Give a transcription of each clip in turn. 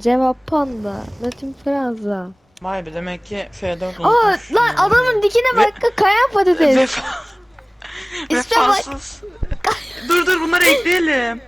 Cevap panda. Latin Fransa. Vay be demek ki F4 Aa unutmuş. lan adamın dikine bak patates. Vefa... İşte bak. Vefasız. dur dur bunları ekleyelim.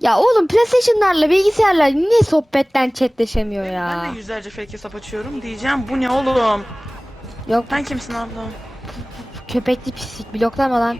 Ya oğlum PlayStation'larla bilgisayarlar niye sohbetten chatleşemiyor ya? Ben de yüzlerce fake hesap açıyorum diyeceğim. Bu ne oğlum? Yok Sen kimsin abla? Köpekli pislik bloklama lan.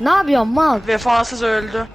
Ne yapıyorsun mal? Vefasız öldü.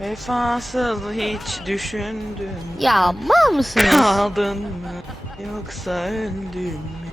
Vefasız hiç düşündün. Ya mal mısınız? Kaldın mı yoksa öldün mü?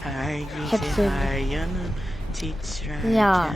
Her Hepsi gece öldü. her yanım titrerken. Ya.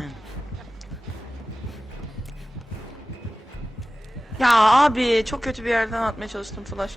Ya abi çok kötü bir yerden atmaya çalıştım flash.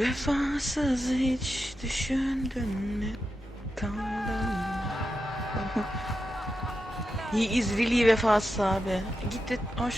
Vefasız hiç düşündün mü? He is really vefasız abi. Gitti hoş.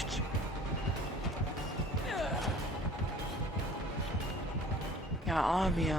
Ya abi ya.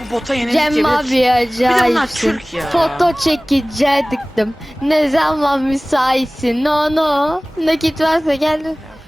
Bu bota yenildik Cem ya. abi Bir de bunlar acayipsin. Türk ya. Foto çekecektim. Ne zaman müsaitsin? No no. Nakit varsa gel.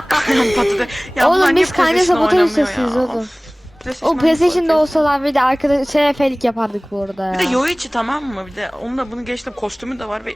Patates. Ya Oğlum bunlar niye biz kaynağı PlayStation sabotaj oynamıyor ya? ustasıyız oğlum. Of. PlayStation o PlayStation'da olsalar bir de arkada şerefelik yapardık bu arada ya. Bir de Yoichi tamam mı? Bir de onunla bunu geçtim kostümü de var ve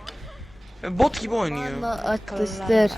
bot gibi oynuyor. Atıştır.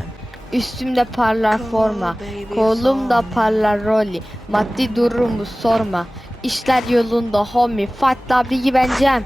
Üstümde parlar forma. Kolumda parlar rolli. Maddi durumu sorma. İşler yolunda homie. Fatla bilgi bencem.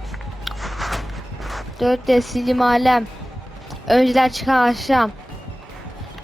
Dört de silim alem. Önceden çıkan akşam.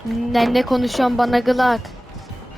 Ne, ne konuşuyorsun bana gılak.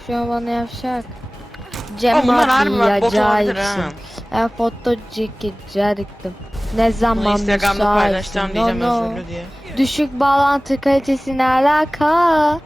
Şu an bana yavşak. Cem bunlar harbi bak, bot olabilir acayipsin. ha. Ben foto çekecektim. Ne Bunu zaman Instagram'da paylaşacağım diyeceğim özürlü diye. Düşük bağlantı kalitesine alaka.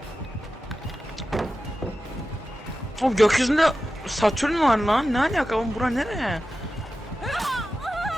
Oğlum gökyüzünde Satürn var lan. Ne alaka oğlum bura nereye?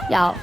Ya.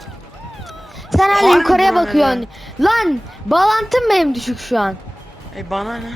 Sen hala Harbi yukarıya bana bakıyorsun. Lan bağlantım benim düşük şu an. E bana ne?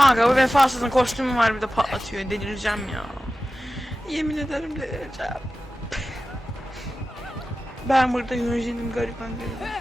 Kanka bu vefasızın kostümü var bir de patlatıyor. Delireceğim ya. Yemin ederim delireceğim. Ben burada Yunus'um gariban gariban.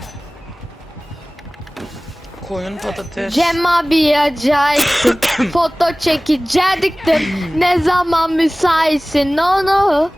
Koyun patates. Cem abi acayipsin. Foto çekecektim. ne zaman müsaitsin? No no.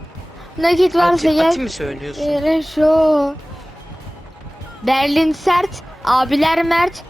Nakit varsa Ati, gel. ati mi söylüyorsun? Yere şu. Berlin sert. Abiler mert.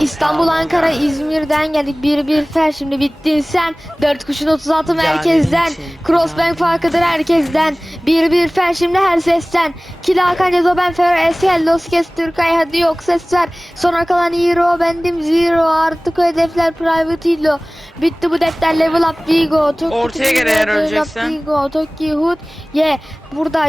İstanbul, Ankara. İzmir'den geldik. Bir bir fer şimdi bittin sen. Dört kuşun 36 Ya merkezden. Crossbank farkıdır herkesten. Bir bir fer şimdi her sesten. Kila Hakan Zoben Fer Esel Los Kes Türkay hadi yok ses ver. Sonra kalan hero bendim zero. Artık o hedefler private ilo. Bitti bu defter level up Vigo. Çok Ortaya gel eğer öleceksen. Vigo. Toki Hood. Ye. Burada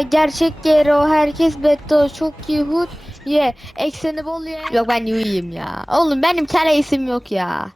gerçek hero. Herkes beto. Çok iyi Hood. Ye. Ekseni bol ye. Yok ben uyuyayım ya. Oğlum benim kere isim yok ya.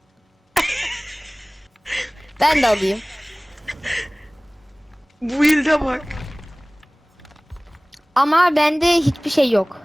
ben de alayım. Bu ilde bak. Ama bende hiçbir şey yok.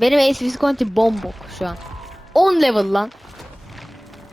Benim Ace Visconti bombok şu an. 10 level lan.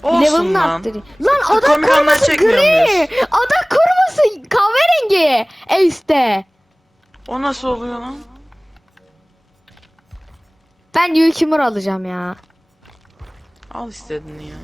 Olsun Level'ını lan. arttırayım. Lan Komik ada anlar koruması çekmiyor gri. muyuz? Ada koruması kahverengi. Ace'de. O nasıl oluyor lan? Ben Yukimur alacağım ya. Al istediğini ya.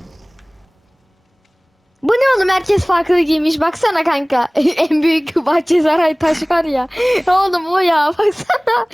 Bu ne oğlum herkes farklı giymiş baksana kanka. en büyük Bahçesaray taş var ya. oğlum o ya baksana.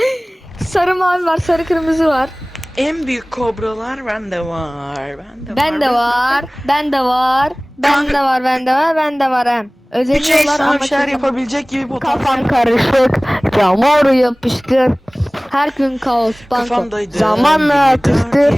Sarı mavi var sarı kırmızı var. En büyük kobralar bende var. Bende Ben de var. Ben de var. Ben Kanka- de var. Ben de var. Ben de var hem. Bir şey Özeniyorlar ama bir şeyler kızım. yapabilecek gibi bu Kafam karışık. Yağmur yapıştır. Her gün kaos banko. Kafamdaydı. Zamanla atıştır.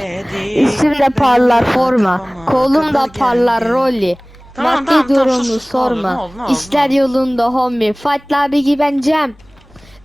Üstümde parlar forma. Kolumda parlar rolli. Tamam, Maddi tamam, tamam, durumu sus, sus. Ne oldu, sorma. ne oldu, ne oldu, İşler ne yolunda homie. Fight'la abi gibi ben Cem.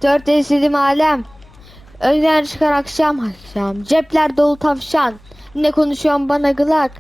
Dört esedim alem. Önden çıkar akşam akşam. Cepler dolu tavşan. Ne konuşuyorsun bana gılak.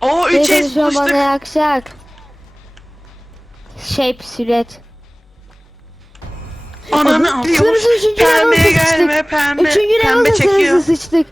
Oo Ne 3 ace konuşuyorsun bana yakşak. Shape silüet. Ananı Sınırsız alıyormuş. üçüncü level Pembeye sıçtık. gelme pembe. Üçüncü pembe level'da çekiyor. sınırsız sıçtık.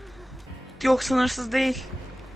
Yok sınırsız değil.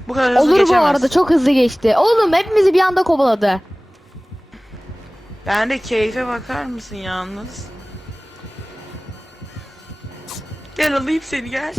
Bu kadar hızlı Olur bu geçemez. arada çok hızlı geçti. Oğlum hepimizi bir anda kovaladı. Ben de keyfe bakar mısın yalnız? Gel alayım seni gel.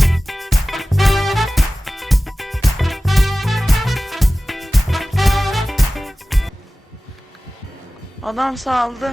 Adam saldı.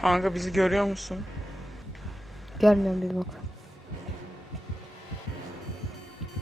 Kanka bizi görüyor musun? Görmüyorum bir bok.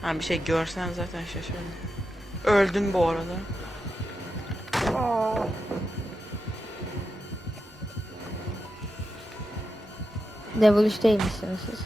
Ha bir şey görsen zaten şaşırdım. Öldün bu arada. Level 3 değil misiniz siz?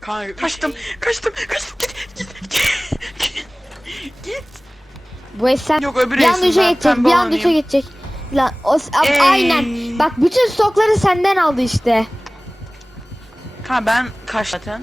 Kanka kaçtım, kaçtım, kaçtım. Git, git, git. Bu esen Yok öbür bir anda üçe pembe bir anda üçe geçecek. Lan o Ey. aynen. Bak bütün stokları senden aldı işte. Ha ben kaç zaten.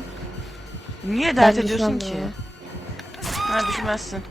Niye dert Ben ediyorsun ki? ya. Ha düşmezsin.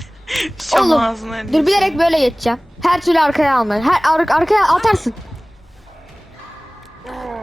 Şam Oğlum, ağzına Dur bilerek böyle geçeceğim. Her türlü arkaya alma. Her ar- arkaya atarsın.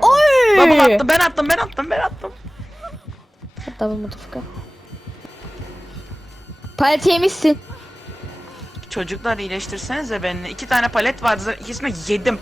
Oy! Bubble attım, ben attım, ben attım, ben attım. Double motherfucker. Paleti yemişsin. Çocuklar iyileştirsenize beni. İki tane palet vardı, ikisini yedim.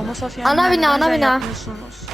Ama Safiye Ana anne, bina, neden ana bina. yapmıyorsunuz?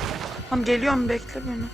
Tamam geliyorum bekle beni.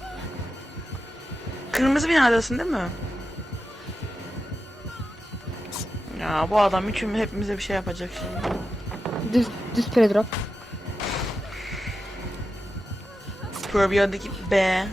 Kırmızı binadasın değil mi? Ya bu adam üçüm hepimize bir şey yapacak şimdi. Düz düz predrop. B.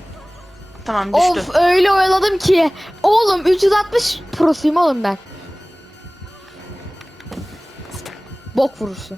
Tamam düştü. Of öyle oyaladım ki. Oğlum 360 prosuyum oğlum ben. Bok vurursun.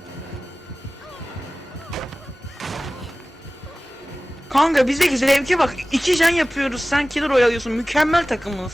Kanka bizdeki zevke bak. iki jen yapıyoruz. Sen killer oyalıyorsun. Mükemmel takımız.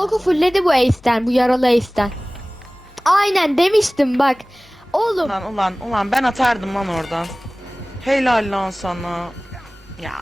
Stalk'u fullledi bu Ace'den, bu yaralı Ace'den. Aynen demiştim bak. Oğlum Ulan ulan ulan ben atardım lan oradan. Helal lan sana. Ya.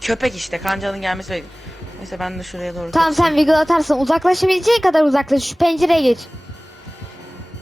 Köpek işte kancanın gelmesi bekliyor. Neyse ben de şuraya doğru tamam sen kaçayım. wiggle atarsın. Uzaklaşabileceğin kadar uzaklaş. Şu pencereye geç.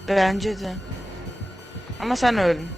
Bence de. Ama sen öldün.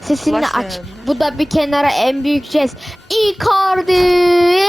Sesini Ulaş aç. yani. Bu da bir kenara en büyük jest. Icardi.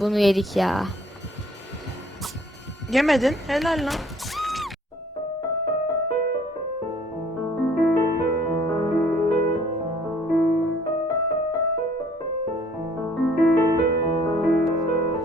Bunu yedik ya. Yemedin. Helal lan.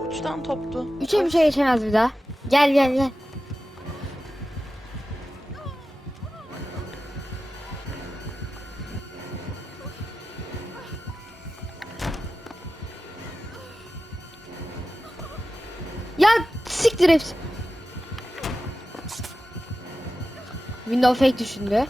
Uçtan toptu. Üçe üçe geçemez bir daha. Gel gel gel. Window fake düşündü.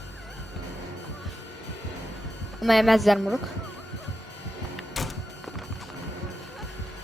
Ama yemezler moruk.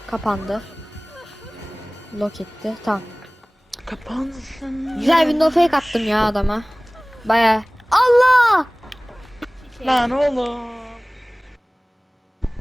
Kapandı. Lock etti. Tamam. Kapansın. Güzel window fake attım ya adama. Baya. Allah! Lan oğlum.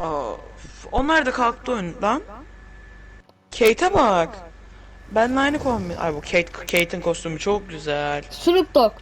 Of. Onlar da kalktı oyundan. Kate'e bak. Benle aynı kombin. Ay bu Kate, Kate'in kostümü çok güzel. Snoop Dogg.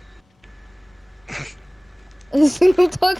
Snoop Dogg.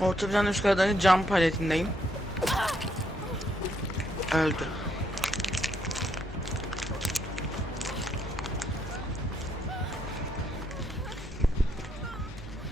Orta plan üst kadar cam paletindeyim. Öldü.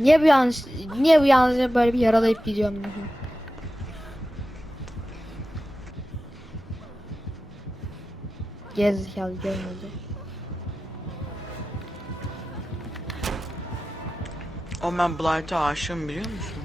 Niye bu yanlış, niye bu yalnızca böyle bir yaralayıp gidiyorum? Gerizekalı görmedi. O ben Blight'a aşığım biliyor musun?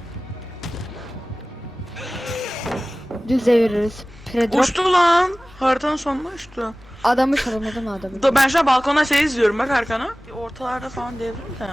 Düz deviririz. Predrop Uçtu lan. Haritanın sonuna uçtu. adamı çalamadı mı adamı? Da ben şu an balkondan şey izliyorum bak arkana. Ortalarda falan devrim de.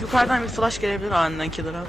Yukarıdan bir flash gelebilir aniden killer'a.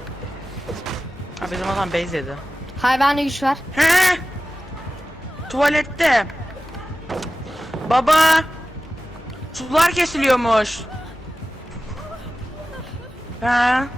Ha bizim adam base yedi. Hayvani güç var. He? Tuvalette. Baba. Sular kesiliyormuş. He?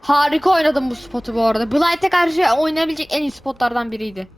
Harika oynadım bu spotu bu arada. Blight'e karşı oynayabilecek en iyi spotlardan biriydi.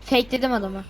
Fake dedim adamı.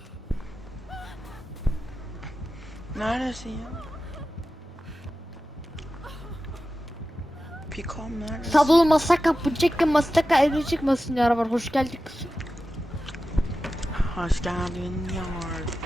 Neredesin ya? Pikom neredesin? Sabulu masaka, bıçakka, masaka, evde çıkmasın ya var. Hoş geldik kızım. Hoş geldin yar.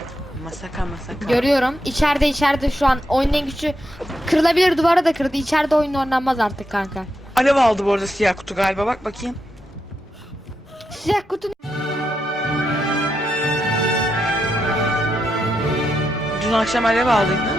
Masaka masaka. Görüyorum. İçeride içeride şu an oyunun en güçlü kırılabilir duvara da kırdı. İçeride oyun oynanmaz artık kanka. Alev aldı bu arada siyah kutu galiba bak bakayım. Siyah kutu Dün akşam alev aldıydı.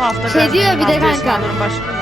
Bu hafta Şey biraz diyor bir de kanka.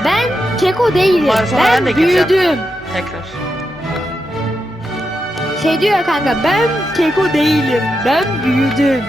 ben keko değilim. Maratona ben Ben gireceğim. büyüdüm. Tekrar. Şey diyor ya kanka ben keko değilim. Ben büyüdüm.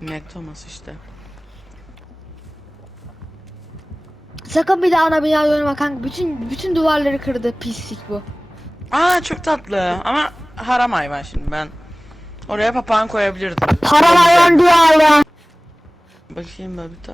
Mac Thomas işte. Sakın bir daha ana binayı oynama kanka. Bütün bütün duvarları kırdı pislik bu. Aa çok tatlı ama haram hayvan şimdi ben. Oraya papağan koyabilirdim. Paralayan duvarlar. Bakayım Babita.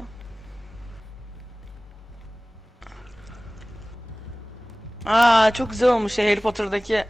Aa çok güzel olmuş ya Harry Potter'daki.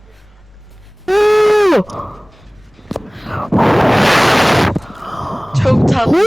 Çok tatlı.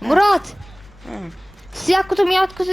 Murat. Hı. Siyah kutu miyat kutu.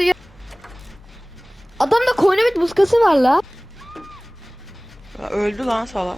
Adamda koynamit muskası var la. Ya Öldü lan salak.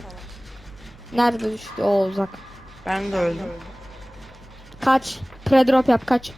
Nerede düştü? O uzak. Ben de öldüm. Kaç. Predrop yap kaç.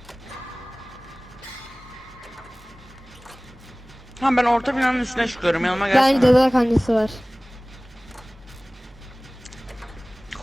Ha ben orta binanın üstüne çıkıyorum yanıma gelsene. Bence dede kancası var.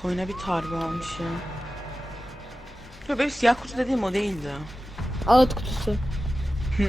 Koyuna bir tarbi almış ya. Yok benim siyah kutu dediğim o değildi. Ağıt kutusu.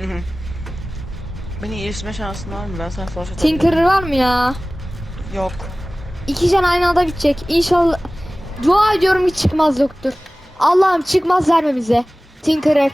Beni iyileştirme şansın var mı? Ben sana flash atabilirim. Tinkerer var mı ya? Yok. İki can aynı anda bitecek. İnşallah. Dua ediyorum hiç çıkmaz yoktur. Allah'ım çıkmaz verme bize. Tinkerer.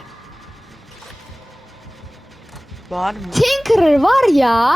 Var mı? Tinkerer var ya.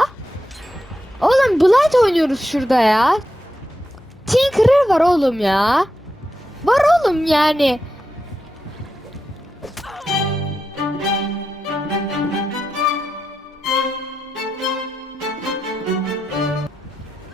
Oğlum Blight oynuyoruz şurada ya. Tinkerer var oğlum ya. Var oğlum yani.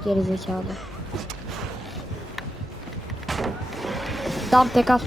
Gerizekalı. Dam tek al.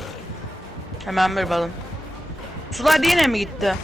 Hemen bir balım. Sular yine mi gitti?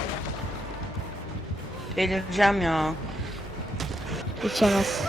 Delireceğim ya. İçemez.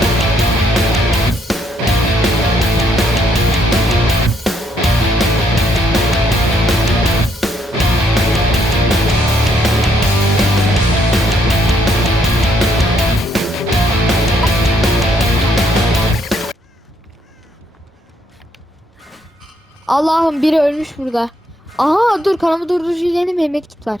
Allah'ım biri ölmüş burada. Aha dur kanımı durdurucu yeni Mehmet kit var.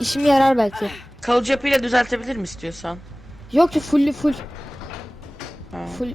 İşime yarar belki. Kalıcı yapıyla düzeltebilir mi istiyorsan? Yok ki full full Ha. full.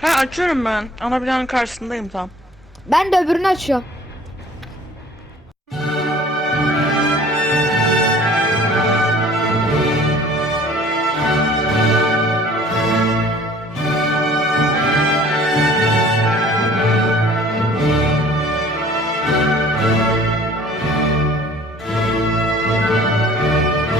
Ha açıyorum ben. Ana binanın karşısındayım tam. Ben de öbürünü açıyorum.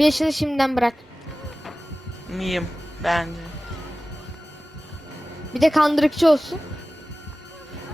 Flash'ını şimdiden bırak. Miyim? Bence. Bir de kandırıkçı olsun.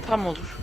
Tam olur.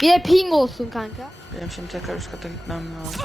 Bir de ping olsun kanka. Benim şimdi tekrar üst kata gitmem lazım.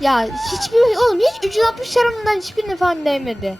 Ya hiçbir oğlum hiç 360 tarafından hiçbirine falan değmedi.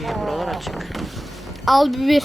İyi buralar açık. Al bir bir.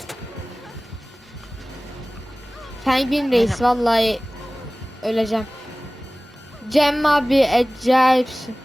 Penguin Reis vallahi öleceğim. Cem abi acayipsin.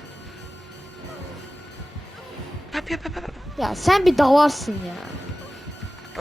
Yap yap yap yap. Ya sen bir davarsın ya.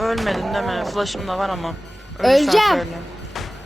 Ölmedin deme. Flash'ım da var ama. Ölürsen Öleceğim. söyle.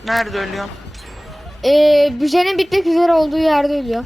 Nerede ölüyorsun? Ee, büjenin bitmek üzere olduğu yerde ölüyor.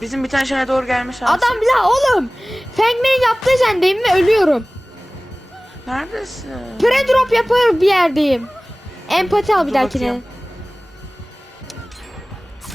Bizim bir tane şeye doğru gelme şansı. Adam la oğlum. Fengmen'in yaptığı jendeyim ve ölüyorum. Neredesin? Pre-drop yapıyorum bir yerdeyim. Empati al bir dahakine.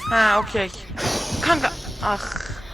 Ha okey. Kanka. Ah.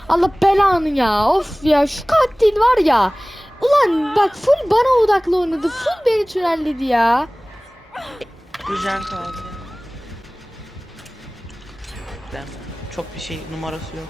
Allah belanı ya. Of ya şu katil var ya. Ulan bak full bana odaklı oynadı. Full beni tünelledi ya. Güzel kaldı. Ben çok bir şey numarası yok.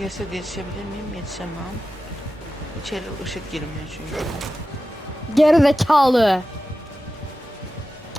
Yese yetişebilir miyim? Yetişemem. İçeri ışık girmiyor çünkü. Gerizekalı.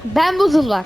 Ben buzul var.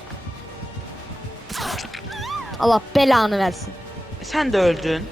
Allah belanı versin. Sen de öldün.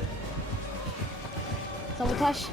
Sabotaj.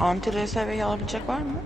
Anti RSV'yi alabilecek var mı?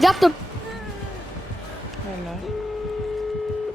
Yaptım. Helal.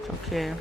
Çok iyi.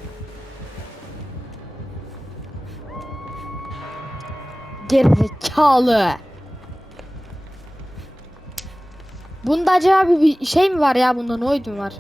Gerizekalı. Bunda acaba bir- şey mi var ya bunda noid mi var?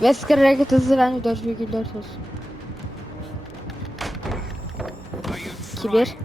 Wesker hareket hızı bence 4,4 olsun. 2-1.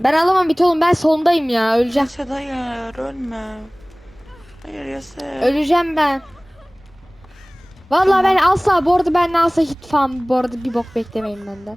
Ben alamam bit oğlum ben sondayım ya öleceğim. Yese hayır ölme. Hayır Yese. Öleceğim ben. Vallahi ben asla bu arada ben asla hit falan bu arada bir bok beklemeyin benden.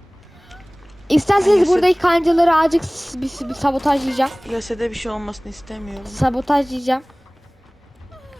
İsterseniz Neyse. buradaki kancaları azıcık s- bir, bir sabotajlayacağım. Yese'de bir şey olmasını istemiyorum. Sabotajlayacağım.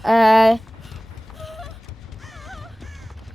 Ee,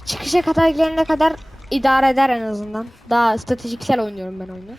çıkışa kadar gelene kadar idare eder en azından. Daha stratejiksel oynuyorum ben oyunu.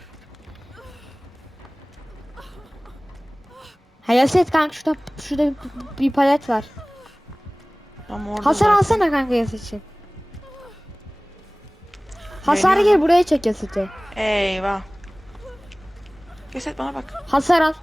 Hayaset kanka şurada şurada bir, palet var. Orada Hasar zaten- alsana kanka Yaset'i. Hasar Geliyorum. gel buraya çek Yaset'i. Eyvah. Yeset bana bak. Hasar al.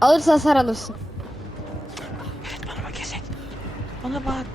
Alırsa hasar alırsın. Evet bana bak Yeset. Bana bak.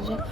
Olacak.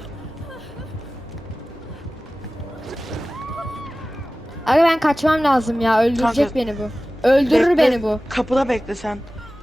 Aga ben kaçmam lazım ya. Öldürecek Kanka, beni bu. Öldürür Bekle, beni bu. Kapıda bekle sen.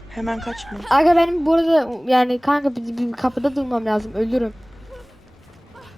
Hemen kaçma. Aga benim burada yani kanka bir, bir kapıda durmam lazım. Ölürüm.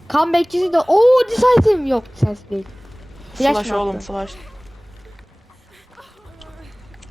Kan bekçisi de ooo decisive yok decisive değil. Flash Flash oğlum flash.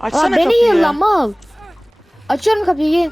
Aa Açsana beni kapıyı. yıl lan mal. Açıyorum kapıyı.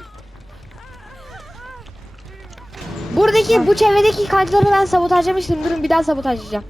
Buradaki bu çevredeki kancaları ben sabotajlamıştım. Durun bir daha sabotajlayacağım.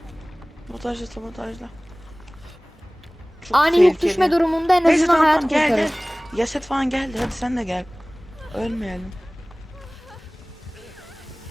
Sabotajla sabotajla çok Ani yük düşme durumunda en azından tamam, hayat tamam, gel kurtarır. Yaset falan geldi hadi sen de gel. Ölmeyelim.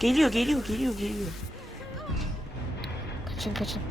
Geliyor geliyor geliyor geliyor. Kaçın kaçın.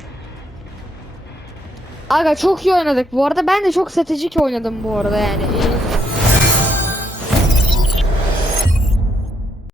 Aga çok iyi oynadık bu arada. Ben de çok stratejik oynadım bu arada yani. Ee,